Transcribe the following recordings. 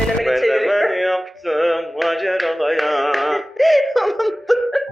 Menemeni çevireyim. Menemen yaptım maceralaya.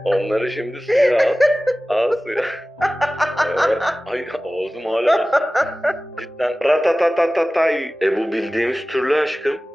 Onları şimdi suya al. Al suya. Evet. Ay ağzım hala. Cidden. Ratatatatay. E bu bildiğimiz türlü aşkım.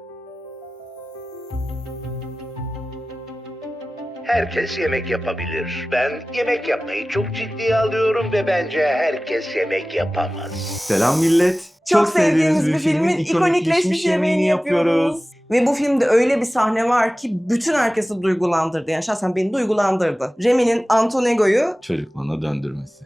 Herkes yemek yapabilir. Ben yemek yapmayı çok ciddiye alıyorum ve bence herkes yemek yapamaz. Selam millet. Çok, sevdiğimiz bir filmin ikonikleşmiş yemeğini yapıyoruz. Ve bu filmde öyle bir sahne var ki bütün herkesi duygulandırdı. Yani şahsen beni duygulandırdı. Remi'nin Antonego'yu Çocukluğuna döndürmesi.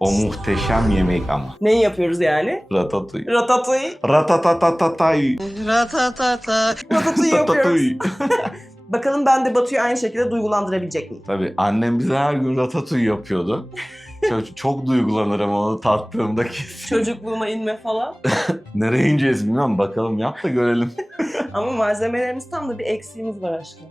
O muhteşem yemek ama. ne yapıyoruz yani? Ratatouille. Ratatouille. Ratatatatay. Ratatouille yapıyoruz. Bakalım ben de Batu'yu aynı şekilde duygulandırabilecek miyim? Tabii annem bize her gün ratatouille yapıyordu. Çok, çok duygulanırım onu tattığımda kesin. Çocukluğuma inme falan. Nereye ineceğiz bilmem bakalım yap da görelim. Ama malzemelerimiz tam da bir eksiğimiz var aşkım.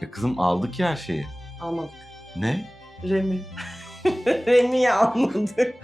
Ya kızım aldık ya her şeyi. Almadık. Ne? Remi. Remi'yi almadık.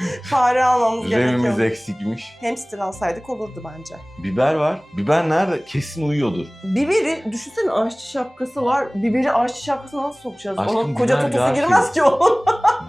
Fare almamız Remimiz gerekiyor. eksikmiş. Hamster alsaydık olurdu bence. Biber var. Biber nerede? Kesin uyuyordur. Biberi, düşünsene aşçı şapkası var. Biberi aşçı şapkasına nasıl sokacağız? Aşkım, Onun koca biber totosu Garfield. girmez ki o.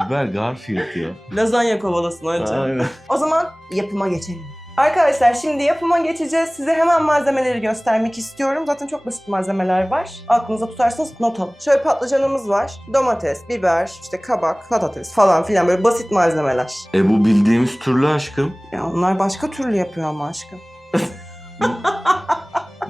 Biber Garfield ya. Lazanya kovalasın önce. Aynen. O zaman yapıma geçelim. Arkadaşlar şimdi yapıma geçeceğiz. Size hemen malzemeleri göstermek istiyorum. Zaten çok basit malzemeler var. Aklınıza tutarsanız not alın. Şöyle patlıcanımız var. Domates, biber, işte kabak, patates falan filan böyle basit malzemeler. E bu bildiğimiz türlü aşkım. Ya onlar başka türlü yapıyor ama aşkım.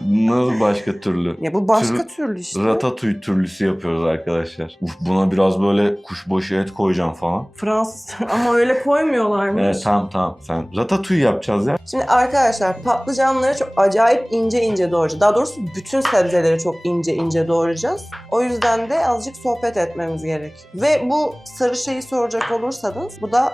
Nasıl başka türlü? Ya bu başka Türü- türlü işte. Ratatouille türlüsü yapıyoruz arkadaşlar. Uf, buna biraz böyle kuşbaşı et koyacağım falan. Fransız ama öyle koymuyorlarmış. Evet tamam tamam sen ratatouille yapacağız ya. Şimdi arkadaşlar patlıcanları çok acayip ince ince doğrayacağız. Daha doğrusu bütün sebzeleri çok ince ince doğrayacağız. O yüzden de azıcık sohbet etmemiz gerek. Ve bu sarı şeyi soracak olursanız bu da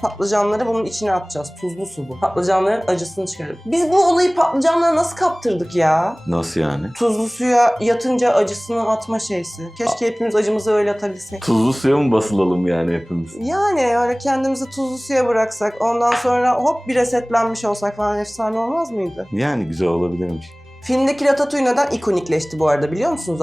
patlıcanları bunun içine atacağız. Tuzlu su bu. Patlıcanların acısını çıkarıp. Biz bu olayı patlıcanlara nasıl kaptırdık ya? Nasıl yani? Tuzlu suya yatınca acısını atma şeysi. Keşke hepimiz acımızı öyle atabilsek. Tuzlu suya mı basılalım yani hepimiz? Yani öyle kendimizi tuzlu suya bıraksak ondan sonra hop bir resetlenmiş olsak falan efsane olmaz mıydı? Yani güzel olabilirmiş. Filmdeki Ratatouille neden ikonikleşti bu arada biliyor musunuz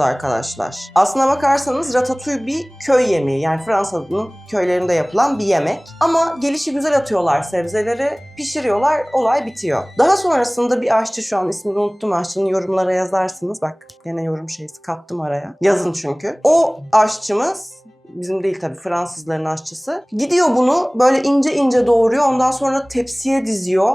arkadaşlar? Aslına bakarsanız Ratatouille bir köy yemeği yani Fransa'nın köylerinde yapılan bir yemek. Ama gelişi güzel atıyorlar sebzeleri, pişiriyorlar, olay bitiyor. Daha sonrasında bir aşçı şu an ismini unuttum aşçının yorumlara yazarsınız. Bak gene yorum şeysi kattım araya. Yazın çünkü. O aşçımız bizim değil tabii Fransızların aşçısı. Gidiyor bunu böyle ince ince doğruyor. Ondan sonra tepsiye diziyor.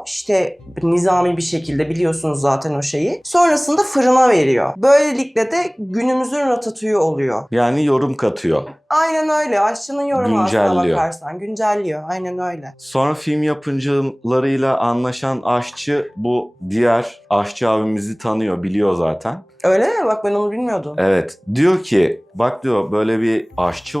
İşte nizami bir şekilde biliyorsunuz zaten o şeyi. Sonrasında fırına veriyor. Böylelikle de günümüzün ratatouille oluyor. Yani yorum katıyor. Aynen öyle. Aşçının yorumu aslına Güncelliyor. bakarsan. Güncelliyor. Aynen öyle. Sonra film yapımcılarıyla anlaşan aşçı bu diğer aşçı abimizi tanıyor, biliyor zaten. Öyle mi? Bak ben onu bilmiyordum. Evet. Diyor ki bak diyor böyle bir aşçı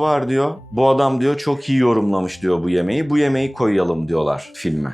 var diyor. Bu adam diyor çok iyi yorumlamış diyor bu yemeği. Bu yemeği koyalım diyorlar filme.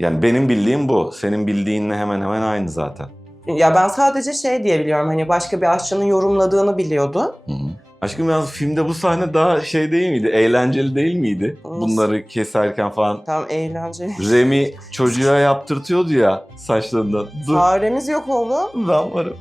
Yani benim bildiğim bu. Senin bildiğinle hemen hemen aynı zaten. Ya ben sadece şey diye biliyorum. Hani başka bir aşçının yorumladığını biliyordum. Hı hı. Aşkım yalnız filmde bu sahne daha şey değil miydi? Eğlenceli değil miydi? Nasıl? Bunları keserken falan. Tam eğlenceli. Remi çocuğa yaptırtıyordu ya saçlarından. Dur Faremiz yok oğlum. ben varım.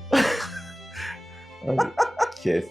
Hadi kes.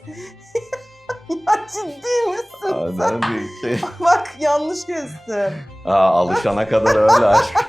Ya ciddi misin? Sen? hadi kes. Bak yanlış kestim. Aa, alışana kadar öyle aşk.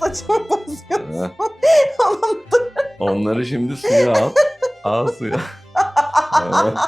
Saçımı bozuyor. Ha. Aman Onları şimdi suya al. Al suya. Evet.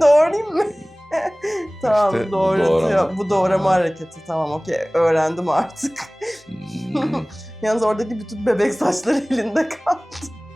Doğrayayım mı? tamam İşte bu doğratıyor. doğrama. Bu doğrama hareketi. Tamam okey. Öğrendim artık. Hmm, Yalnız oradaki bütün bebek saçları elinde kaldı.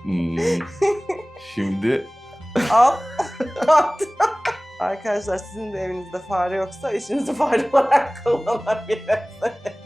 Hmm. Şimdi Al. Arkadaşlar sizin de evinizde fare yoksa eşinizi fare olarak kullanabilirsiniz.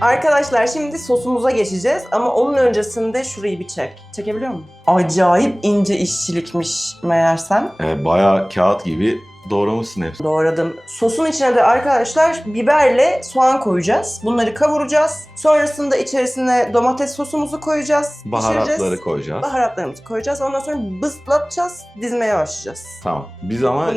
Arkadaşlar şimdi sosumuza geçeceğiz ama onun öncesinde şurayı bir çek. Çekebiliyor musun? Acayip ince işçilikmiş meğersem. Ee, bayağı kağıt gibi doğramışsın hepsini. Doğradım. Sosun içine de arkadaşlar biberle soğan koyacağız. Bunları kavuracağız. Sonrasında içerisine domates sosumuzu koyacağız. Baharatları pişireceğiz. koyacağız. Baharatlarımızı koyacağız. Ondan sonra bızlatacağız. Dizmeye başlayacağız. Tamam. Biz ama Bunlar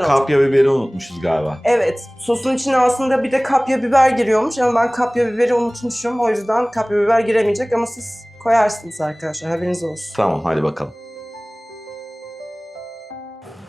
olacak. kapya biberi unutmuşuz galiba. Evet, sosun içine aslında bir de kapya biber giriyormuş ama ben kapya biberi unutmuşum. O yüzden kapya biber giremeyecek ama siz koyarsınız arkadaşlar. Haberiniz olsun. Tamam hadi bakalım.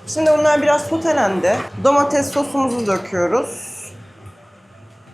Şimdi bunlar biraz sotelendi. Domates sosumuzu döküyoruz.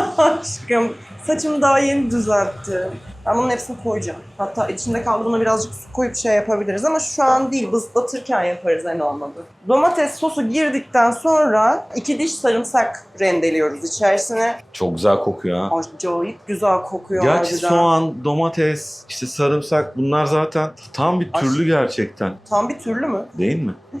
Aşkım, saçımı daha yeni düzeltti. Ben bunun hepsini koyacağım. Hatta içinde kaldı buna birazcık su koyup şey yapabiliriz ama şu an değil, bızlatırken yaparız en olmadı. Domates sosu girdikten sonra iki diş sarımsak rendeliyoruz içerisine. Çok güzel kokuyor ha. Acayip güzel kokuyor Gerçi harbiden. soğan, domates, işte sarımsak bunlar zaten tam bir türlü gerçekten. Tam bir türlü mü? Değil mi?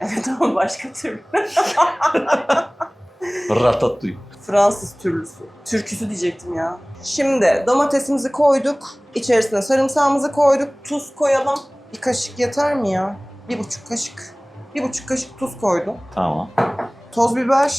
Evet ama başka türlü. Ratatouille. Fransız türlüsü. Türküsü diyecektim ya. Şimdi domatesimizi koyduk. İçerisine sarımsağımızı koyduk. Tuz koyalım. Bir kaşık yeter mi ya? Bir buçuk kaşık. Bir buçuk kaşık tuz koydum. Tamam. Toz biber.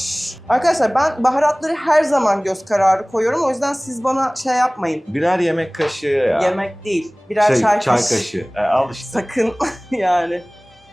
Arkadaşlar ben baharatları her zaman göz kararı koyuyorum. O yüzden siz bana şey yapmayın. Birer yemek kaşığı ya. Yemek değil. Birer Şey, çay, çay kaşığı. kaşığı. E, al işte. Sakın yani.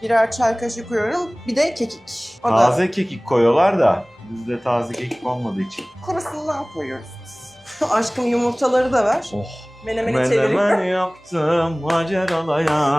Birer çay kaşığı koyuyorum. Bir de kekik. O da Taze kekik koyuyorlar da bizde taze kekik olmadığı için. kurusundan koyuyoruz biz. Aşkım yumurtaları da ver. Oh. Menemeni çevireyim. Menemen yaptım Hacer alaya.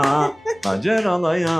Hacer alaya.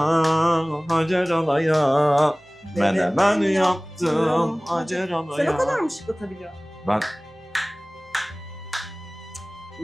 Hacer alaya. Menemen yaptım Hacer Sen alaya. o kadar mı şıklatabiliyorsun? Ben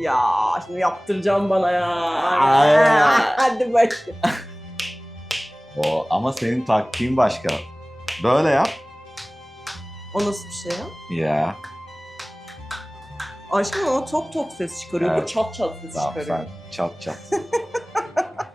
Ya şimdi yaptıracağım bana ya. Ay. Hadi bak. O ama senin taktiğin başka. Böyle yap. O nasıl bir şey ya? Ya. Aşkım o top top ses çıkarıyor. Evet. Bu çat çat ses Tamam çıkarıyor. sen çat çat.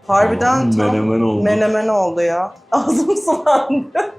Harbiden tam Menemen oldu. menemen oldu ya. Ağzım sulandı.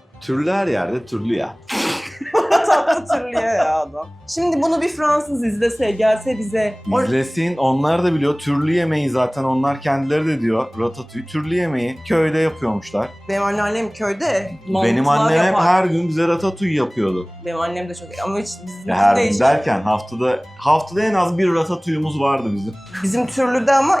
Türlü her yerde türlü ya. Tatlı türlüye ya adam. Şimdi bunu bir Fransız izlese, gelse bize. İzlesin onlar da biliyor. Türlü yemeği zaten onlar kendileri de diyor. Ratatouille türlü yemeği köyde yapıyormuşlar. Benim anneannem köyde Benim annem hep yapar. her gün bize ratatouille yapıyordu. Benim annem de çok ama hiç bizim Ya her gün derken haftada haftada en az bir ratatouille'umuz vardı bizim. Bizim türlüde ama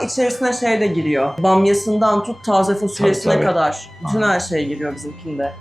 içerisine şey de giriyor. Bamyasından tut taze fasulyesine Tabii, tabii. kadar. Bütün her şey giriyor bizimkinde.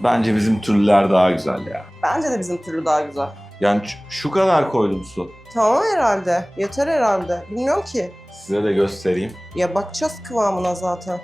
Bence bizim türlüler daha güzel ya. Bence de bizim türlü daha güzel. Yani şu kadar koydum su. Tamam herhalde. Yeter herhalde. Bilmiyorum ki. Size de göstereyim. Ya bakacağız kıvamına zaten.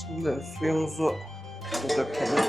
Şimdi suyumuzu dökelim.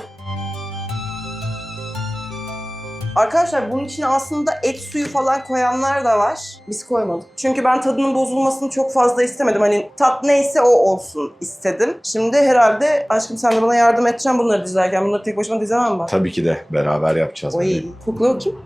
Arkadaşlar bunun içine aslında et suyu falan koyanlar da var. Biz koymadık. Çünkü ben tadının bozulmasını çok fazla istemedim. Hani tat neyse o olsun istedim. Şimdi herhalde aşkım sen de bana yardım edeceksin bunları dizerken. Bunları tek başıma dizemem ben. Tabii ki de beraber yapacağız. Oy, kokla bakayım.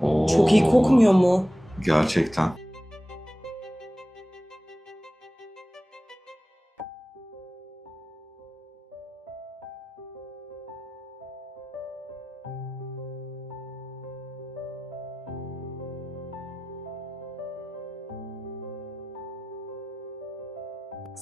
Oo, Çok iyi kokmuyor mu? Gerçekten.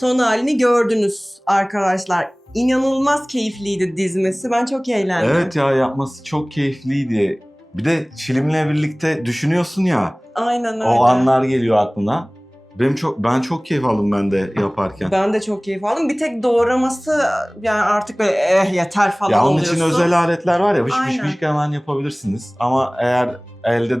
Son halini gördünüz arkadaşlar. İnanılmaz keyifliydi dizmesi. Ben çok eğlendim. Evet ya yapması çok keyifliydi. Bir de filmle birlikte düşünüyorsun ya. Aynen öyle. O anlar geliyor aklına. Benim çok ben çok keyif aldım ben de yaparken. Ben de çok keyif aldım. Bir tek doğraması yani artık böyle eh yeter falan ya onun oluyorsun. için özel aletler var ya hiç Aynen. hiç hemen yapabilirsiniz. Ama eğer elde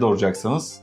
doğuracaksanız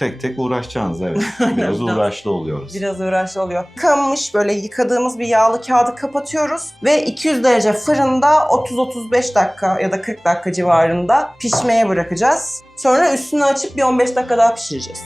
tek tek uğraşacaksınız evet. Biraz Biraz- uğraşlı oluyoruz. Biraz uğraşlı oluyor. Yıkanmış böyle yıkadığımız bir yağlı kağıdı kapatıyoruz ve 200 derece fırında 30-35 dakika ya da 40 dakika civarında pişmeye bırakacağız. Sonra üstünü açıp bir 15 dakika daha pişireceğiz.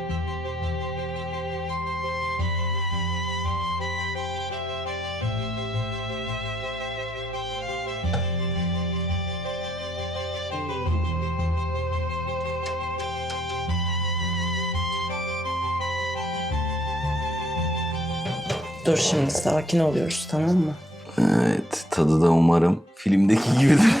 Dur şimdi sakin oluyoruz tamam mı? Evet, tadı da umarım filmdeki gibidir.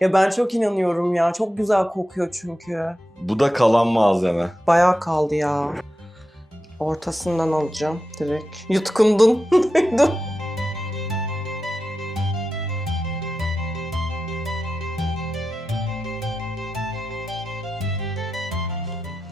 Ya ben çok inanıyorum ya. Çok güzel kokuyor çünkü. Bu da kalan malzeme. Bayağı kaldı ya. Ortasından alacağım direkt. Yutkundun. Duydum.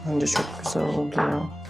Bence çok güzel oldu ya.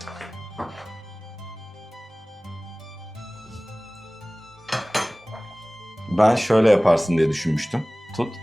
Ben şöyle yaparsın diye düşünmüştüm. Tut.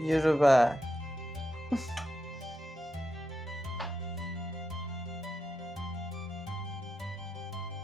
Yürü be.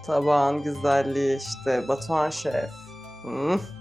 Tabağın güzelliği işte. Batuhan Şef. Hmm.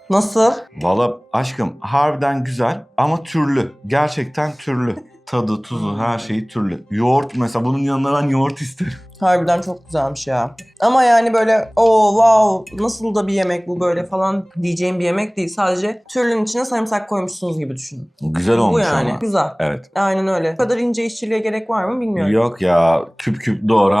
Nasıl? Valla aşkım harbiden güzel ama türlü. Gerçekten türlü. Tadı, tuzu, her şeyi türlü. Yoğurt mesela bunun yanına ben yoğurt isterim. Harbiden çok güzelmiş ya. Ama yani böyle o wow nasıl da bir yemek bu böyle falan diyeceğim bir yemek değil. Sadece türlünün içine sarımsak koymuşsunuz gibi düşünün. Güzel olmuş bu yani. ama. Güzel. Evet. Aynen öyle. Bu kadar ince işçiliğe gerek var mı bilmiyorum. Yok ya küp küp doğra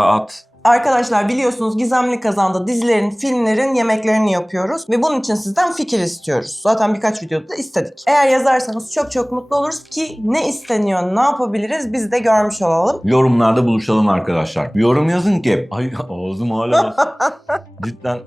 at. Arkadaşlar biliyorsunuz Gizemli Kazan'da dizilerin, filmlerin yemeklerini yapıyoruz ve bunun için sizden fikir istiyoruz. Zaten birkaç videoda da istedik. Eğer yazarsanız çok çok mutlu oluruz ki ne isteniyor, ne yapabiliriz biz de görmüş olalım. Yorumlarda buluşalım arkadaşlar. Yorum yazın ki. Ay ağzım hala. Cidden.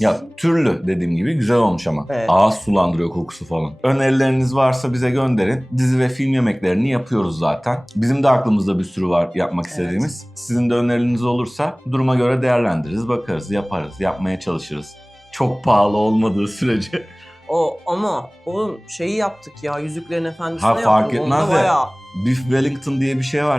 Ya türlü dediğim gibi güzel olmuş ama. Evet. Ağız sulandırıyor kokusu falan. Önerileriniz varsa bize gönderin. Dizi ve film yemeklerini yapıyoruz zaten. Bizim de aklımızda bir sürü var yapmak istediğimiz. Sizin de önerileriniz olursa duruma göre değerlendiririz, bakarız, yaparız, yapmaya çalışırız. Çok pahalı olmadığı sürece. O ama oğlum şeyi yaptık ya Yüzüklerin Efendisi'ne Ha, fark yaptık. etmez Onda de. bayağı. Beef Wellington diye bir şey var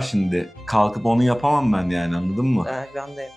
şimdi. Kalkıp onu yapamam ben yani anladın mı? Evet ben de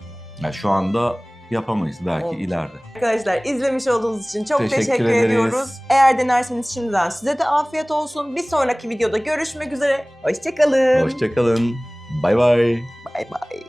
Ya şu anda yapamayız belki Oldu. ileride. Arkadaşlar izlemiş olduğunuz için çok Teşekkür teşekkür, ederiz. ediyoruz. Eğer denerseniz şimdiden size de afiyet olsun. Bir sonraki videoda görüşmek üzere. Hoşçakalın. Hoşçakalın. Bay bay. Bay bay.